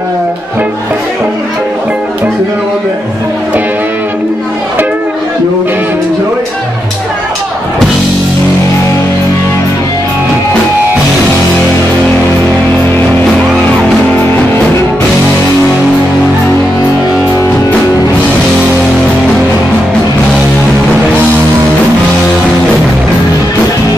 Uh,